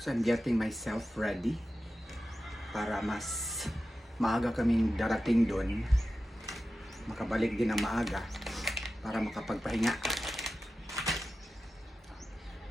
So I'm getting myself ready para mas maaga kaming darating doon. Makabalik din ng maaga para makapagpahinga.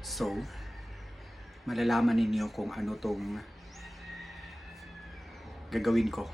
So, malalaman ninyo kung ano tong gagawin ko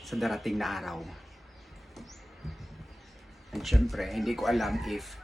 sa darating na araw. And syempre, hindi ko alam if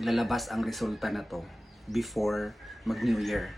lalabas ang resulta na to before mag New Year.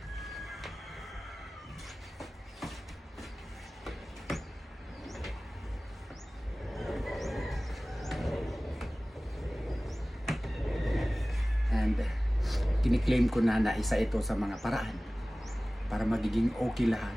And kiniklaim ko na na isa ito sa mga paraan para magiging okay lahat.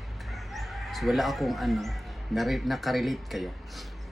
So wala akong ano, nakarelate kayo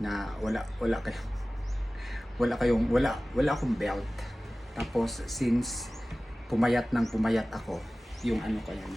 na wala wala kayo wala kayong wala wala akong belt. Tapos since pumayat ng pumayat ako, yung ano ko yan.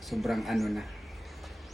Sobrang ano na.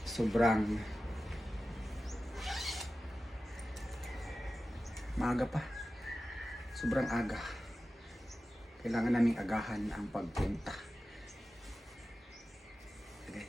Sobrang maaga pa. Sobrang aga. Kailangan naming agahan ang pagpunta. Okay.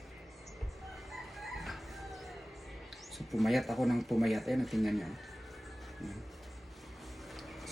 So pumayat ako ng pumayat. Ayan, tingnan nyo.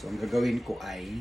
So ang gagawin ko ay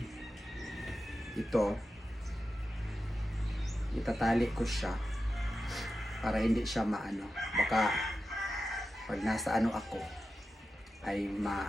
ito itatali ko siya para hindi siya maano. Baka pag nasa ano ako ay ma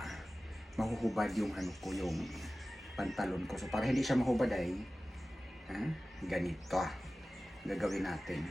mahuhubad yung ano ko yung pantalon ko. So para hindi siya mahubad ay ha, ganito ah. Gagawin natin.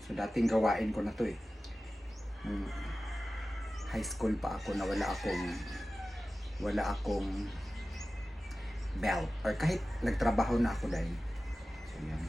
So dating gawain ko na to eh. Nung high school pa ako na wala akong wala akong belt. Or kahit nagtrabaho na ako dahil so yan.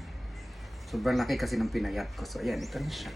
Sobrang laki kasi ng pinayat ko. So ayan ito na siya.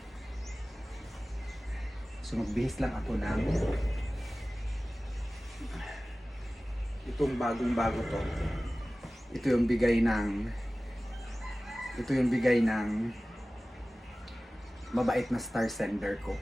So magbihis lang ako ng itong bagong bago to. Ito yung bigay ng ito yung bigay ng mabait na star sender ko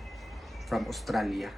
from Australia.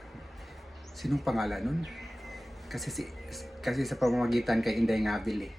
Sinong pangalan nun? Kasi si kasi sa pamamagitan kay Inday Ngabil eh.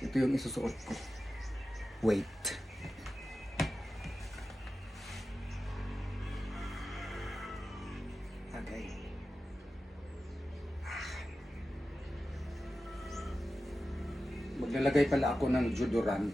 Ito yung isusuot ko. Wait. Okay. Maglalagay pala ako ng deodorant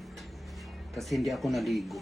kasi hindi ako naligo.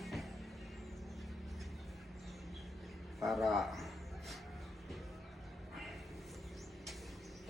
Para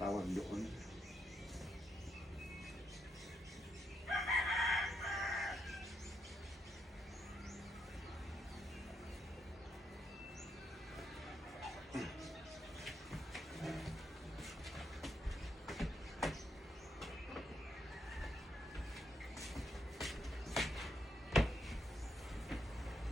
tawag doon.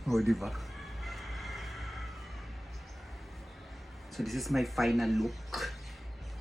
Oh, di ba? So this is my final look.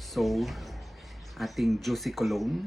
So, ating juicy cologne.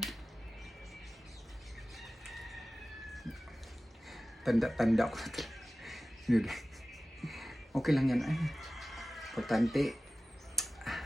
Tanda-tanda ko na. Okay lang yan. Ay, importante. ah,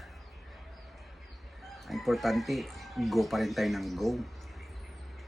Importante, go pa rin tayo ng go.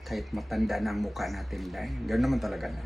Kahit matanda na ang mukha natin dahil. Ganoon naman talaga na.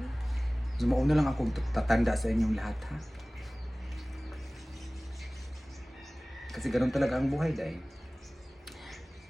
So, mauna lang akong tatanda sa inyong lahat ha. Kasi ganun talaga ang buhay dahil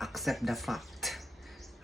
accept the fact,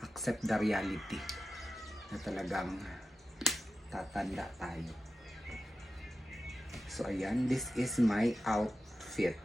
accept the reality na talagang tatanda tayo. So ayan, this is my outfit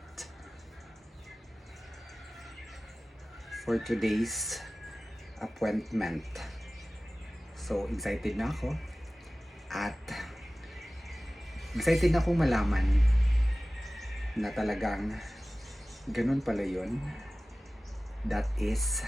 for today's appointment. So excited na ako at excited na akong malaman na talagang ganun pala yun that is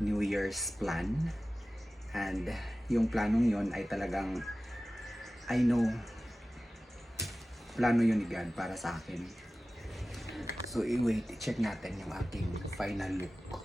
New Year's plan. And yung planong yon ay talagang I know plano yun ni God para sa akin. So i-wait, check natin yung aking final look.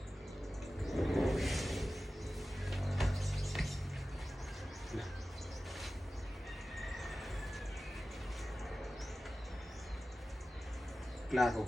Klaro.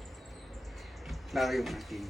Klaro yung aking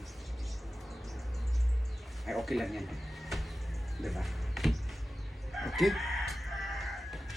ay okay lang yan. Diba? Okay?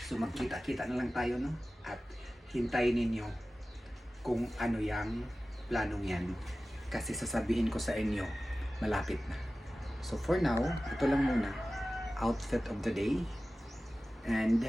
So magkita-kita na lang tayo, no? At hintayin ninyo kung ano yung planong yan. Kasi sasabihin ko sa inyo, malapit na. So for now, ito lang muna. Outfit of the day. And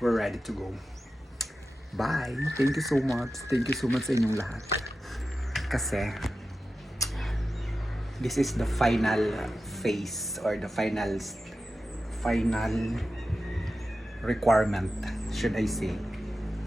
we're ready to go. Bye! Thank you so much. Thank you so much sa inyong lahat. Kasi, this is the final phase or the final final requirement should I say.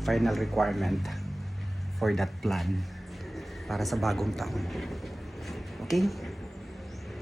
Final requirement for that plan para sa bagong taon. Okay?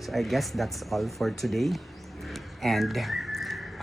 So I guess that's all for today. And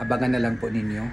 abangan na lang po ninyo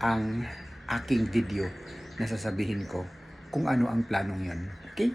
ang aking video na sasabihin ko kung ano ang planong yon okay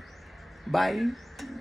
bye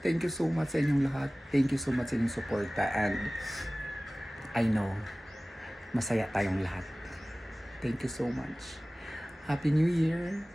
thank you so much sa inyong lahat thank you so much sa inyong suporta and I know masaya tayong lahat. Thank you so much. Happy New Year!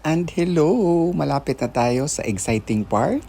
And hello! Malapit na tayo sa exciting part.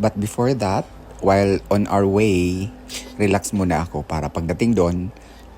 But before that, while on our way, relax muna ako para pagdating doon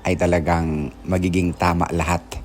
ay talagang magiging tama lahat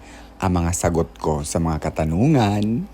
ang mga sagot ko sa mga katanungan.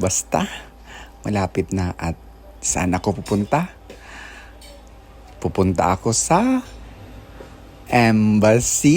Basta, malapit na at saan ako pupunta? Pupunta ako sa embassy.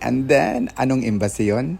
And then, anong embassy yon?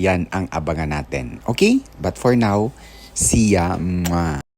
Yan ang abangan natin. Okay? But for now, see ya. Mwah.